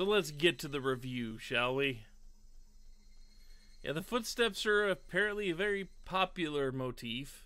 So let's get to the review, shall we? Yeah, the footsteps are apparently a very popular motif.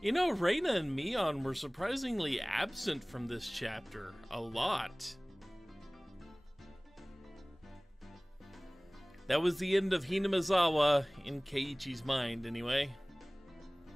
You know, Reina and Mion were surprisingly absent from this chapter. A lot. That was the end of Hinamizawa in Keiichi's mind, anyway.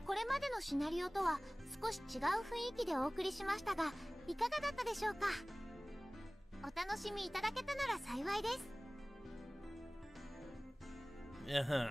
これまでのシナリオとは少し違う雰囲気でお送りしましたがいかがだったでしょうかお楽しみいただけたなら幸いです Uh huh.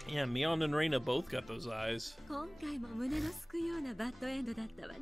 yeah, Mion and Reina both got those eyes. 今回も胸のすくようなバッドエンドだったわね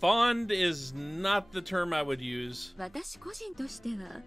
Fond is not the term I would use. 私個人としては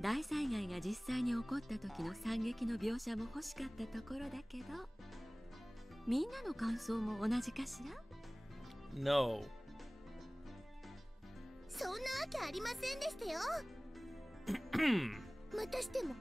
大災害が実際に起こった時の惨劇の描写も欲しかったところだけどみんなの感想も同じかしら？No. そんなわけありませんでしたよ またしても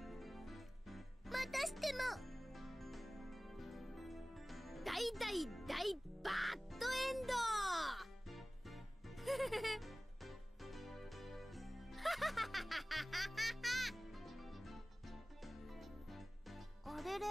またしても大大大バッドエンド。あれれ？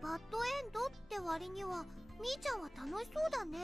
バッドエンドって割にはみーちゃんは楽しそうだね。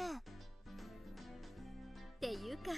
っていうか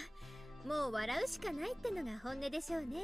もう笑うしかないってのが本音でしょうね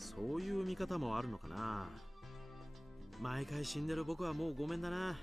そういう見方もあるのかな毎回死んでる僕はもうごめんだな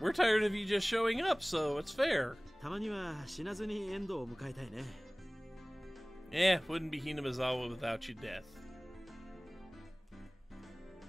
We're tired of you just showing up, so it's fair. たまには死なずにエンドを迎えたいね Eh, wouldn't be Hinamizawa without you, death.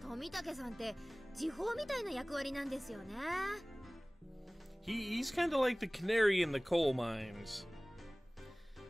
富武さんって時報みたいな役割なんですよね He, he's kind of like the canary in the coal mines.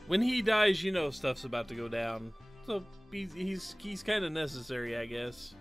when he dies, you know stuff's about to go down. So he's he's he's kind of necessary, I guess.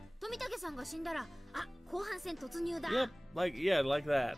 Yep, like yeah, like that.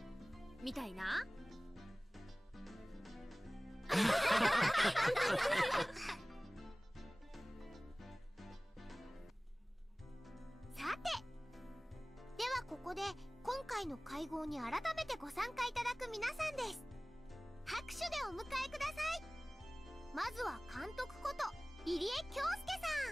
まずは監督こと入江京介さ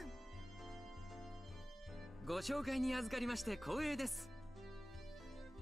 ん。ご紹介に預かりまして光栄です。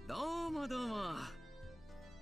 どうもどうも。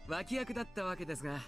脇役だったわけですが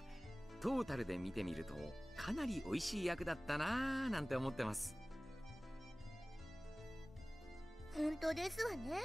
トータルで見てみるとかなり美味しい役だったなぁなんて思ってます。本当ですわね。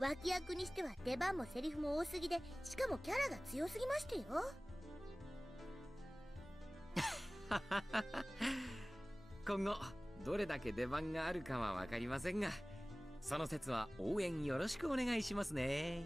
脇役にしては出番もセリフも多すぎでしかもキャラが強すぎましたよ 今後どれだけ出番があるかは分かりませんがその説は応援よろしくお願いしますね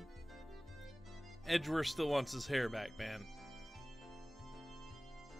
Edgeworth still wants his hair back, man.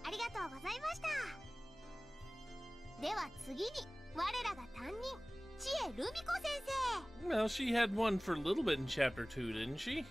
ありがとうございましたでは次に我らが担任知恵ルミ子先 Well, she had one for a little bit in chapter two, didn't she?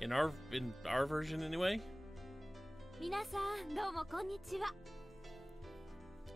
In our in our version, anyway.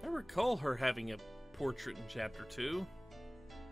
I recall her having a portrait in chapter two.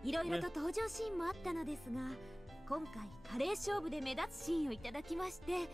いろいろと登場シーンもあったのですが今回カレー勝負で目立つシーンをいただきまして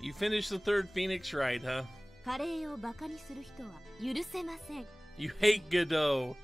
You finished the third Phoenix right, huh? カレーをバカにする人は許せません You hate Godot.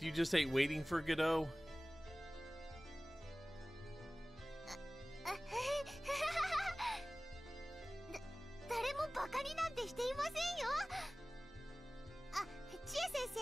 Do you just hate waiting for Godot?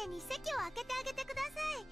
生に席を空けてあげてください。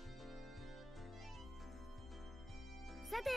さて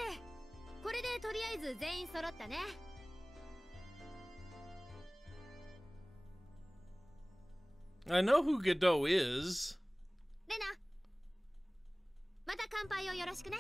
これでとりあえず全員揃ったね。I know who Godot is. レナまた乾杯をよろしくね。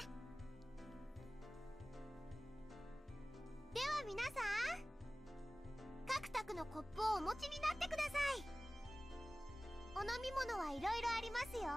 では皆さん各卓のコップをお持ちになってくださいお飲み物はいろいろありますよ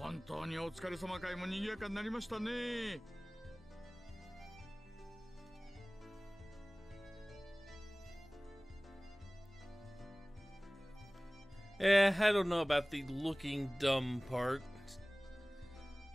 本当にお疲れ様会も賑やかになりましたね Eh, I don't know about the looking dumb part.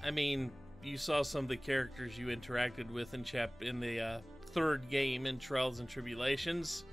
I mean, you saw some of the characters you interacted with in chap in the uh, third game in Trials and Tribulations.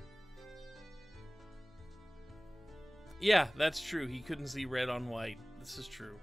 Yeah, that's true. He couldn't see red on white. This is true.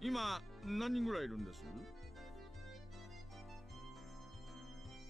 今何人ぐらいいるんです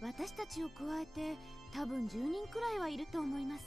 私たちを加えて多分10人くらいはいると思います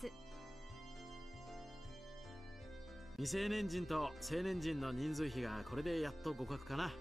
未成年人と成年人の人数比がこれでやっと互角かな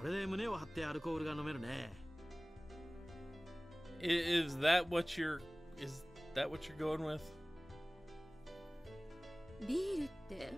これで胸を張ってアルコールが飲めるね I- Is that what you're is that what you're going with? ビールって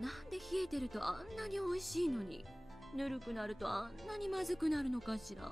なんで冷えてるとあんなに美味しいのにぬるくなるとあんなにまずくなるのかしら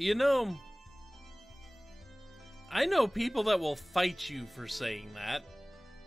You know, I know people that will fight you for saying that.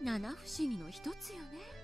七不思議の一つよね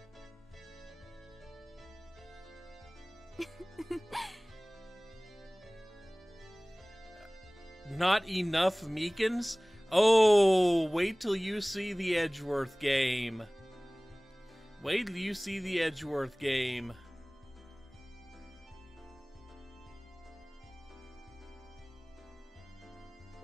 Not enough Meekins? Oh, wait till you see the Edgeworth game. Wait till you see the Edgeworth game.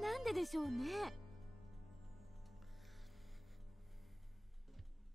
なんででしょうね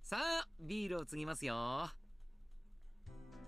さあビールを継ぎますよ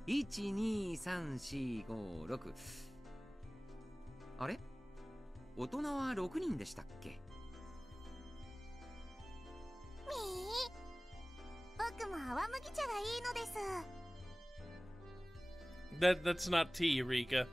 12345あれ大人は6人でしたっけ That that's not tea, Rika.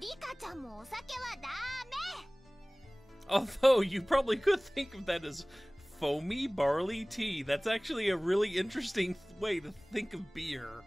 リカちゃんもお酒はダ Although you probably could think of that as foamy barley tea. That's actually a really interesting th- way to think of beer.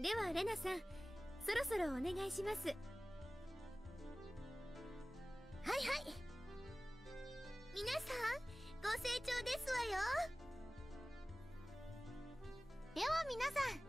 ではレナさんそろそろお願いしますメはいはい い。皆さんご清聴ですわよ。では皆さん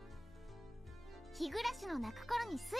日暮らしの泣く頃に水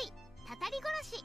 たたり殺し。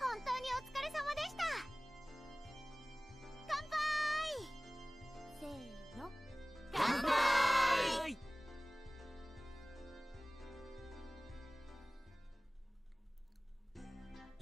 本当にお疲れ様でした。乾杯!せーの。乾杯!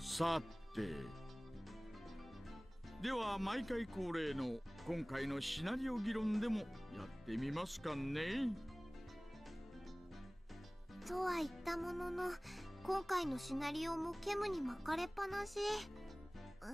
さてでは毎回恒例の今回のシナリオ議論でもやってみますかね。とは言ったものの今回のシナリオもケムに巻かれっぱなし、うん、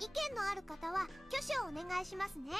意見のある方は挙手をお願いしますね。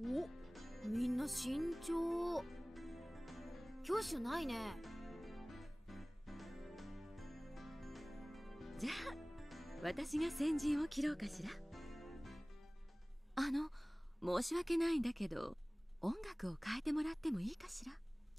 おみんな慎重。挙手ないね。じゃあ私が先陣を切ろうかしら？あの申し訳ないんだけど音楽を変えてもらってもいいかしら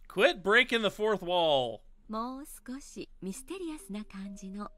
？Quit breaking the fourth wall. もう少しミステリアスな感じの。あ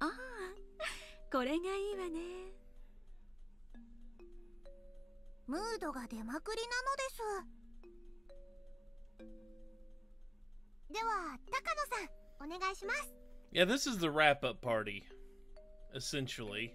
あこれがいいわね。ムードが出まくりなのです。では高野さんお願いします Yeah, this is the wrap up party, essentially.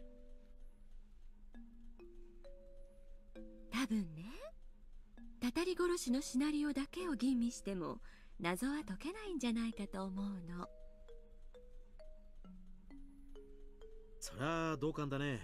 多分ね。たたり殺しのシナリオだけを吟味しても謎は解けないんじゃないかと思うの。そりゃ同感だね。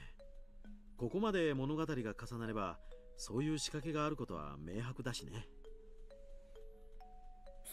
ここまで物語が重なればそういう仕掛けがあることは明白だしね。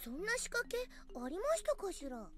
そんな仕掛けありましたかしら？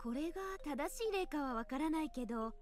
これが正しい例かはわからないけど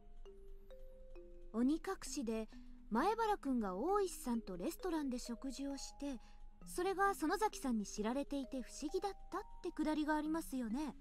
鬼隠しで前原くんが大石さんとレストランで食事をしてそれが園崎さんに知られていて不思議だったってくだりがありますよね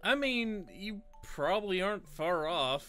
I mean, you probably aren't far off.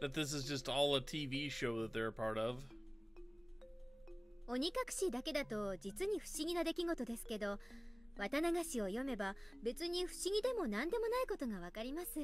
That this is just all a TV show that they're a part of. 鬼隠しだけだと実に不思議な出来事ですけど綿流しを読めば別に不思議でも何でもないことがわかります。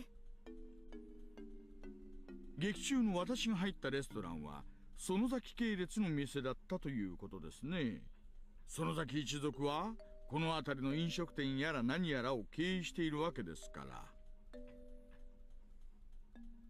劇中の私が入ったレストランは園崎系列の店だったということですね。園崎一族はこの辺りの飲食店やら何やらを経営しているわけですから。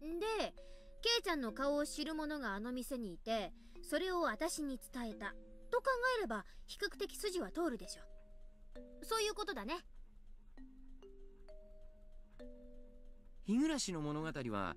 でケイちゃんの顔を知る者があの店にいてそれを私に伝えた。と考えれば比較的筋は通るでしょそういうことだね。日暮らしの物語は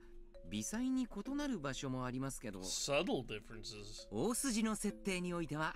微細に異なる場所もありますけど Subtle differences. 大筋の設定においては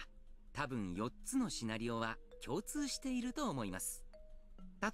多分4つのシナリオは共通していると思います。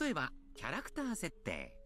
例えばキャラクター設定。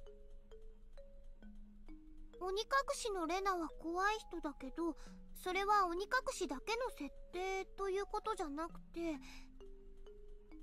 鬼隠しのレナは怖い人だけどそれは鬼隠しだけの設定ということじゃなくて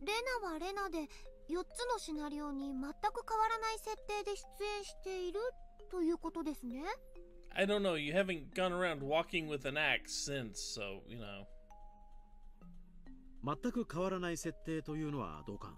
レナはレナで4つのシナリオに全く変わらない設定で出演しているということですね I don't know. You haven't gone around walking with an axe since, so, you know. 全く変わらない設定というのはどうか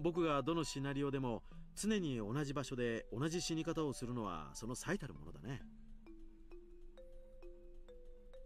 僕がどのシナリオでも常に同じ場所で同じ死に方をするのはその最たるものだね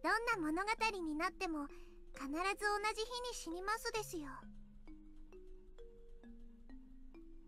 どんな物語になっても必ず同じ日に死にますですよ。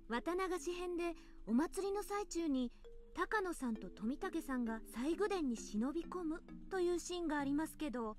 綿流し編でお祭りの最中に高野さんと富武さんが西宮殿に忍び込むというシーンがありますけど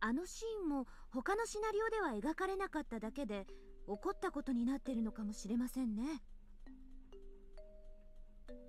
あのシーンも他のシナリオでは描かれなかっただけで起こったことになってるのかもしれませんね。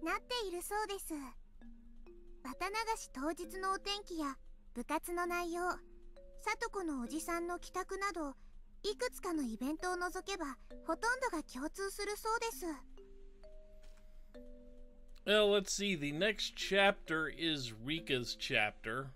なっているそうです。綿流し当日のお天気や部活の内容里子のおじさんの帰宅などいくつかのイベントを除けばほとんどが共通するそうです Well, let's see. The next chapter is Rika's chapter.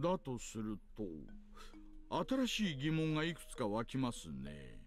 だとすると新しい疑問がいくつか湧きますね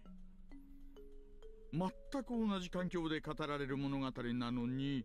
全く同じ環境で語られる物語なのに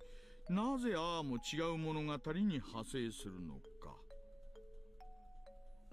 なぜああも違う物語に派生するのか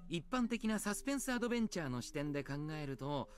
一般的なサスペンスアドベンチャーの視点で考えると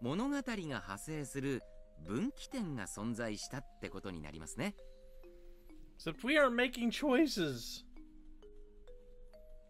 物語が派生する分岐点が存在したってことになりますね Except we aren't making choices.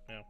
Yeah.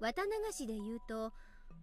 綿流しで言うと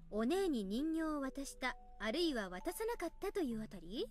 お姉に人形を渡したあるいは渡さなかったというあたり？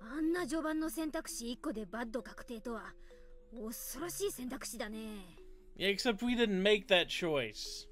あんな序盤の選択肢1個でバッド確定とは恐ろしい選択肢だね Yeah, except we didn't make that choice.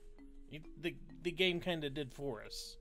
The the game kind of did for us.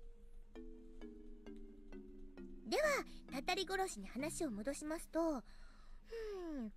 ではたたり殺しに話を戻しますとふん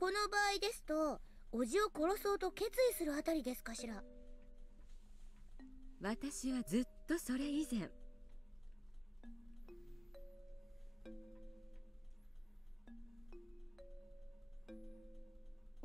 この場合ですとおじを殺そうと決意するあたりですかしら？私はずっとそれ以前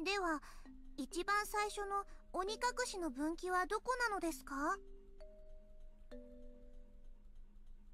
では一番最初の鬼隠しの分岐はどこなのですか？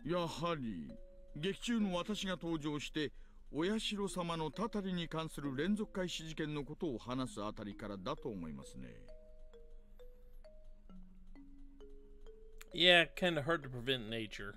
やはり劇中の私が登場してお社様のたたりに関する連続開始事件のことを話すあたりからだと思いますね Yeah, kind of hard to prevent nature.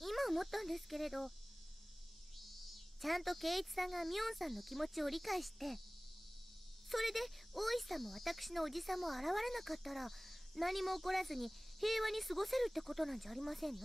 今思ったんですけれどちゃんと圭一さんがミオンさんの気持ちを理解してそれで大石さんも私のおじさんも現れなかったら何も起こらずに平和に過ごせるってことなんじゃありませんの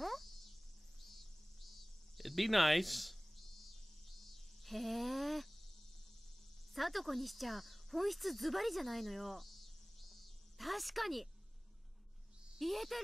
？It'd be nice. へえ。里子にしちゃ本質ズバリじゃないのよ。確かに。言えて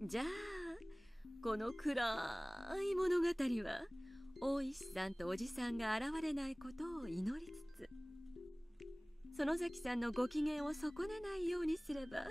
る。じゃあこの暗い物語は大石さんとおじさんが現れないことを祈りつつ園崎さんのご機嫌を損ねないようにすれば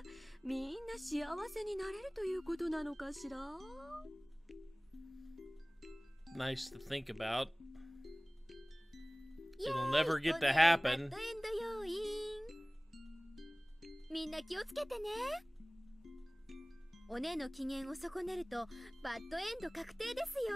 みんな幸せになれるということなのかしら？Nice to think about. It'll never get to happen. みんな気をつけてねお姉の機嫌を損ねるとバッドエンド確定ですよ。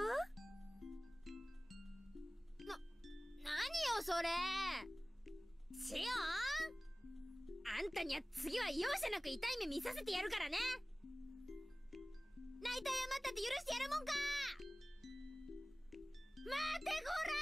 な何よそれ。シオン？あんたには次は容赦なく痛い目見させてやるからね。泣いた謝ったって許してやるもんか。待てこら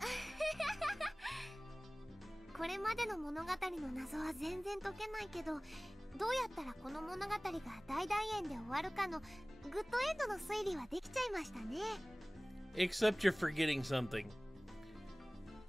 これまでの物語の謎は全然解けないけどどうやったらこの物語が大団円で終わるかのグッドエンドの推理はできちゃいましたね Except you're forgetting something.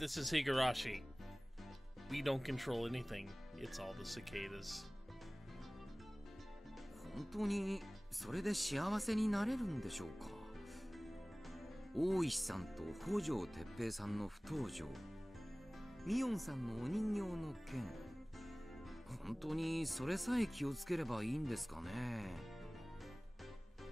This is Higurashi. We don't control anything. It's all the cicadas. 本当にそれで幸せになれるんでしょうか？大石さんと北条哲平さんの不登場ミオンさんのお人形の件。本当にそれさえ気をつければいいんですかね。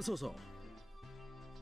そうそう。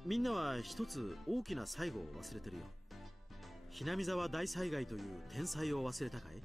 みんなは一つ大きな最後を忘れてるよ。ひなみ沢大災害という天才を忘れたかい？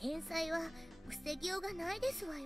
天才は防ぎようがないですわよ。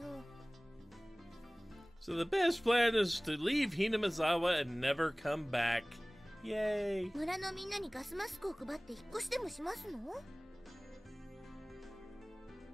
So the best plan is to leave Hinamizawa and never come back. Yay! 村のみんなにガスマスクを配って引っ越しでもしますの？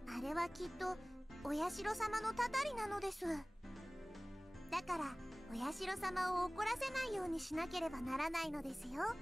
あれはきっとお社様のたたりなのです。だからお社様を怒らせないようにしなければならないのですよ。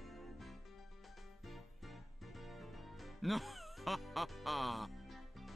なははは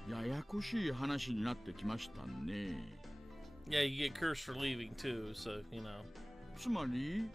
ややこしい話になってきましたね。Yeah, you get cursed for leaving too, so, you know. つまり？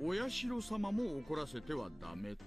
お社様も怒らせてはダメと。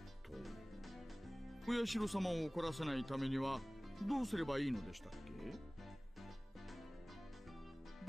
お社様を怒らせないためにはどうすればいいのでしたっけ？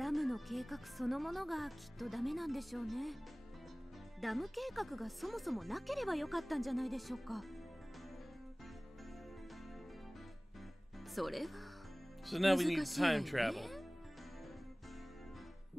ダムの計画そのものがきっとダメなんでしょうね。ダム計画がそもそもなければよかったんじゃないでしょうか。それは So now we need 難しいわよ time ね。travel.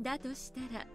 だとしたら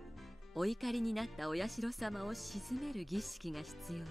お怒りになったお社様を鎮める儀式が必要ね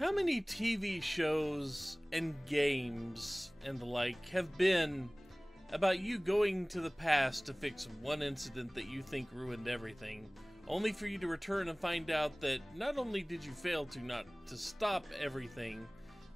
How many TV shows and games and the like have been about you going to the past to fix one incident that you think ruined everything, only for you to return and find out that not only did you fail to not to stop everything,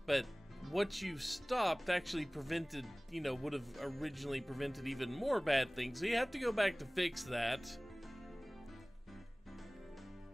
but what you stopped actually prevented, you know, would have originally prevented even more bad things. So you have to go back to fix that.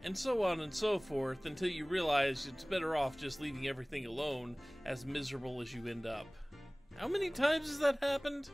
And so on and so forth until you realize it's better off just leaving everything alone, as miserable as you end up. How many times has that happened?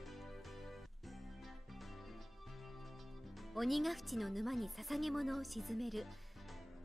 鬼ヶ淵の沼に捧げ物を沈める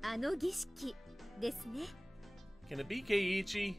あの儀式ですね Can it be Keiichi?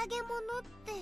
捧げ物って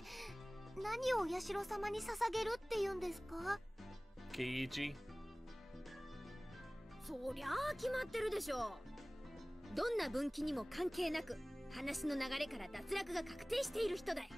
何をお社様に捧げるって言うんですか？Keiichi? そりゃあ決まってるでしょうどんな分岐にも関係なく話の流れから脱落が確定している人だよ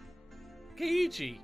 Keiichi!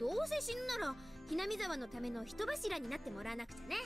どうせ死ぬならひなみ沢のための人柱になってもらわなくちゃね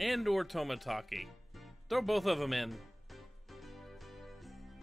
And or Tomataki. Throw both of them in.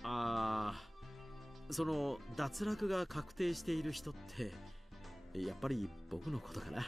ああその脱落が確定している人ってやっぱり僕のことかな。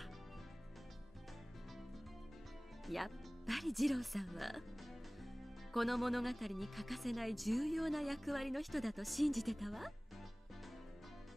やっぱり二郎さんはこの物語に欠かせない重要な役割の人だと信じてたわ。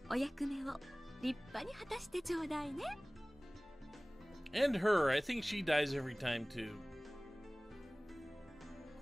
お役目を立派に果たしてちょうだいね。And her, I think she dies every time too.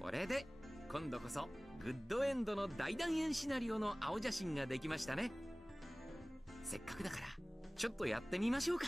これで今度こそグッドエンドの大断円シナリオの青写真ができましたねせっかくだからちょっとやってみましょうか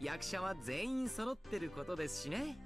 役者は全員揃ってることですしね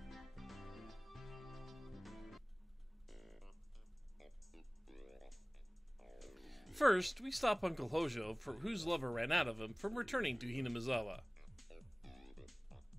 First, we stop Uncle Hojo, for whose lover ran out of him, from returning to Hinamizawa.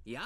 いや、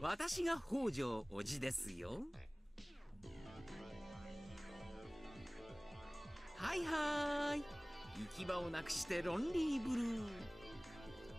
私が北条おじですよ。はいはーい行き場をなくしてロンリーブルー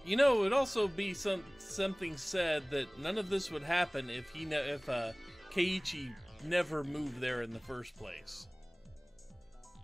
You know, it would also be some something said that none of this would happen if he ne- if uh, Keiichi never moved there in the first place.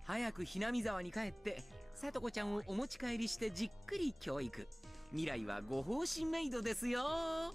早くひなみ沢に帰ってさとこちゃんをお持ち帰りしてじっくり教育未来はご奉仕メイドですよ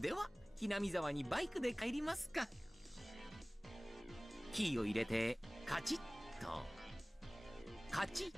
ではひなみ沢にバイクで帰りますかキーを入れてカチッと。カチッ。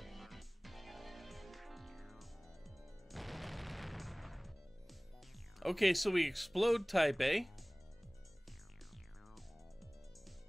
Okay, so we explode Type A.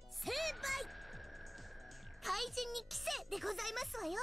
成敗怪人に着せでございますわよ。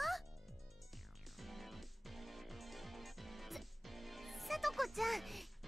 ささとこちゃん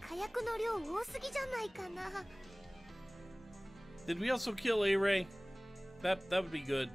火薬の量多すぎじゃないかな。Did we also kill A Ray? That that would be good.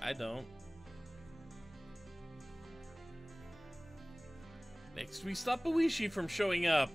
I don't. Next, we stop Oishi from showing up.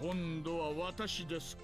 今度は私ですか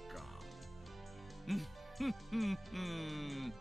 うんふんふんふん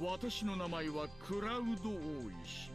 私の名前はクラウド大石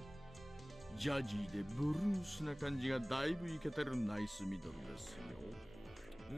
ジャジーでブルースな感じがだいぶイケてるナイスミドルですよ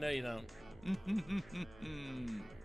No, you don't.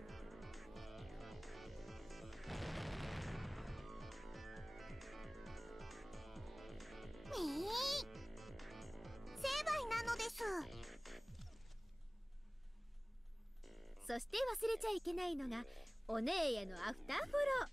けないのがお姉へのアフターフォロ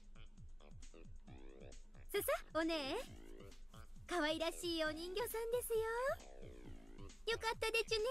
ーささお姉可愛らしいお人形さんですよよかったでちゅね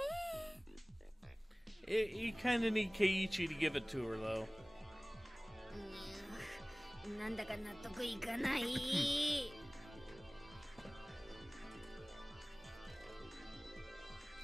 you kind of need Keiichi to give it to her, though. Mm, なんだか納得いかない。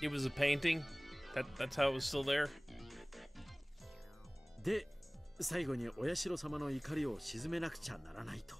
It was a painting. That that's how it was still there. で最後にお社様の怒りを鎮めなくちゃならないと。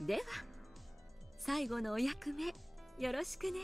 では最後のお役目よろしくね。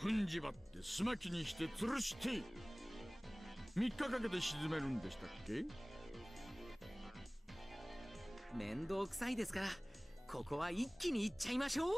踏んじばってすまきにして吊るして3日かけて沈めるんでしたっけ？面倒くさいですからここは一気にいっちゃいましょう。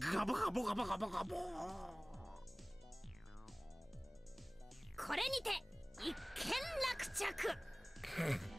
ガボガボガボガボガボこれにて一件落着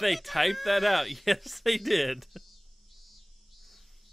They typed that out. Yes, they did.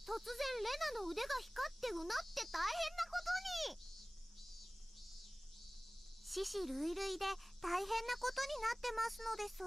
突然レナの腕が光ってうなって大変なことに獅子類類で大変なことになってますのです。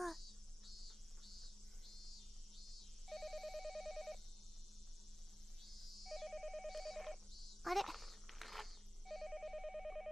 あれ？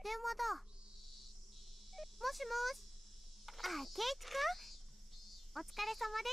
電話だ。もしもし？あケイチくん？お疲れ様で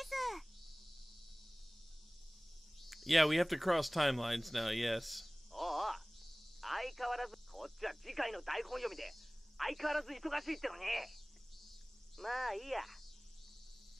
す。Yeah, we have to cross timelines now. Yes. おうおう相変わらずこっちは次回の台本読みで相変わらず忙しいってのに。まあいいや。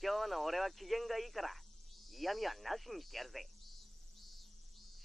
今日の俺は機嫌がいいから嫌味はなしにしてやるぜ。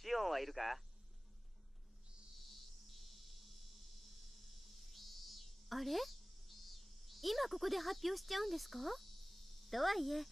シオンはいるか？あれ？今ここで発表しちゃうんですか？とはいえ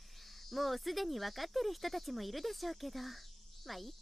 もうすでに分かってる人たちもいるでしょうけど。まあいいか。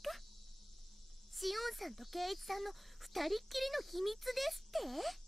シオンさんとケイイチさんの二人っきりの秘密ですって？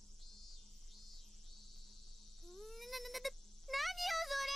な、な、な、な、何よそれ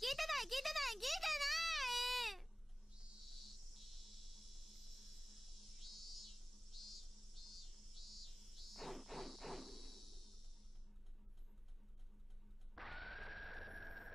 聞いてない聞いてない聞いてない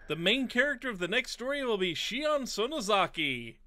The main character of the next story will be Shion Sonozaki.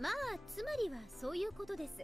まあつまりはそういうことです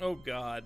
Oh God.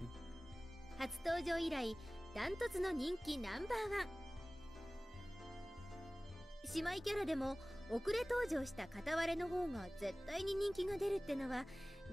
初登場以来ダントツの人気ナンバーワン。姉妹キャラでも遅れ登場した片割れの方が絶対に人気が出るってのは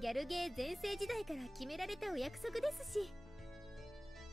ギャルゲー全盛時代から決められたお約束ですし。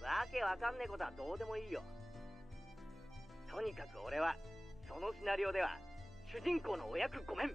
わけわかんねえことはどうでもいいよ。とにかく俺はそのシナリオでは主人公のお役ごめん。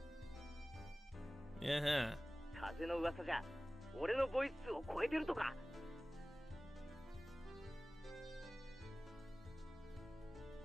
Yeah. 風の噂じゃ俺のボイスを超えてるとか。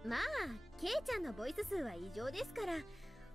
まあケイちゃんのボイス数は異常ですから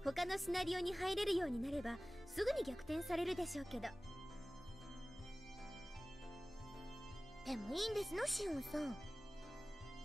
他のシナリオに入れるようになればすぐに逆転されるでしょうけど。でもいいんですのシオンさん。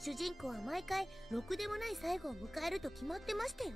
主人公は毎回ろくでもない最後を迎えると決まってましたよ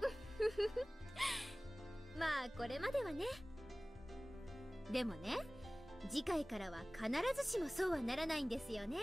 まあこれまではね。でもね次回からは必ずしもそうはならないんですよね。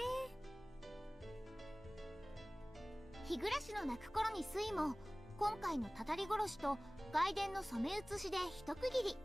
日暮らしの泣く頃に水も今回のたたり殺しと外伝の染め写しで一区切り。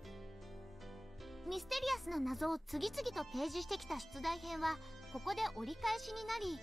ミステリアスな謎を次々と提示してきた出題編はここで折り返しになり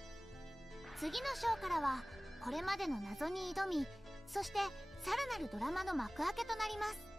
次の章からはこれまでの謎に挑みそしてさらなるドラマの幕開けとなります。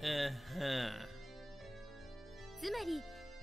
Uh huh. つまり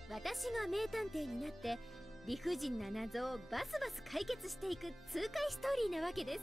私が名探偵になって理不尽な謎をバスバス解決していく痛快ストーリーなわけです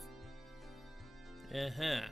Uh huh.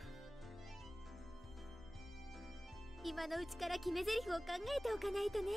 今のうちから決め台詞を考えておかないとね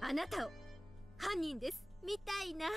あなたを犯人ですみたいな納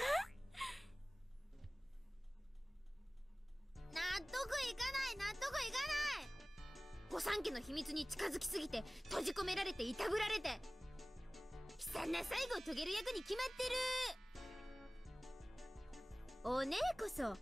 得いかない納得いかない御三家の秘密に近づきすぎて閉じ込められていたぶられて。悲惨な最後を遂げる役に決まってる。お姉こそ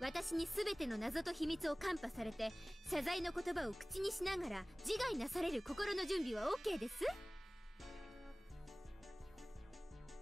私に全ての謎と秘密をカンパされて謝罪の言葉を口にしながら自害なされる心の準備は OK です。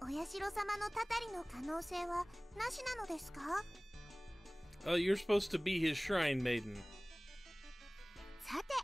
お社様のたたりの可能性はなしなのですか？Oh, you're supposed to be his shrine maiden. さて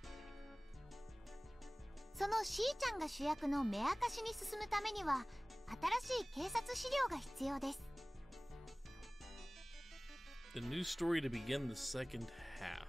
そのしーちゃんが主役の目明かしに進むためには新しい警察資料が必要です The new story to begin the second half.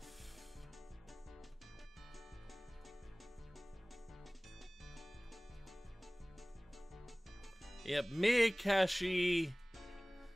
Yep, Miyakashi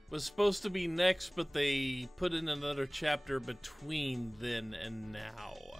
was supposed to be next, but they put in another chapter between then and now.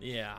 Yeah.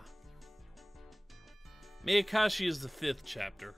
Miyakashi is the fifth chapter.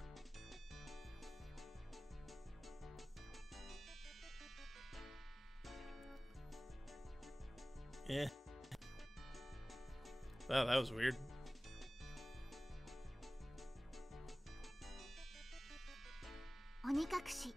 Yeah. Wow, that was weird. 鬼隠し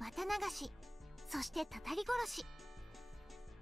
綿流しそしてたたり殺し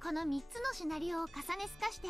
この3つのシナリオを重ねすかして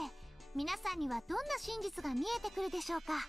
皆さんにはどんな真実が見えてくるでしょうか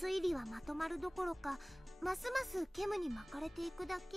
推理はまとまるどころかますます煙に巻かれていくだけ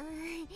うーん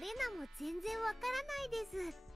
レナも全然わからないです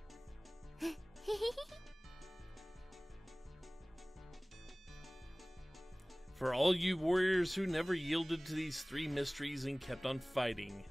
For all you warriors who never yielded to these three mysteries and kept on fighting,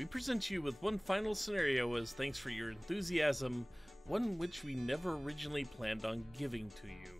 we present you with one final scenario as thanks for your enthusiasm, one which we never originally planned on giving to you.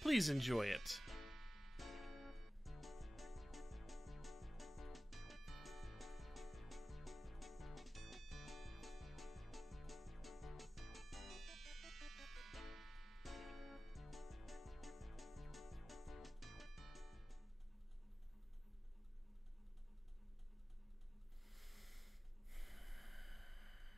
Please enjoy it.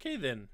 Okay, then.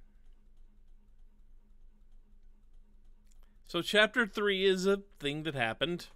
So, chapter 3 is a thing that happened.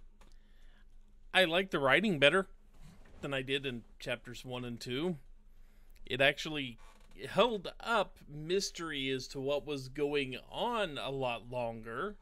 I like the writing better than I did in chapters 1 and 2. It actually held up mystery as to what was going on a lot longer.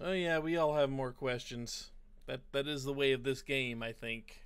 Oh yeah, we all have more questions. That that is the way of this game, I think.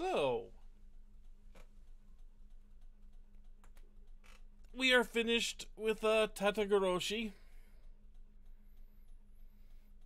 So, we are finished with uh, Tatagoroshi.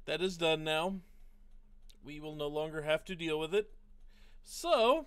That is done now. We will no longer have to deal with it. So,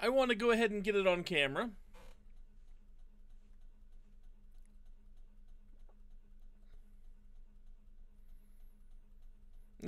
I want to go ahead and get it on camera.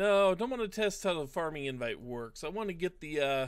No, don't want to test how the farming invite works. I want to get the uh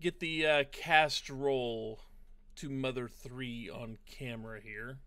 get the uh, cast roll to Mother 3 on camera here.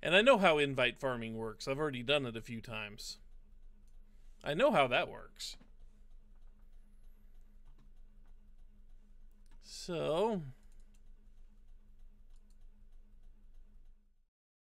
And I know how invite farming works. I've already done it a few times. I know how that works. So,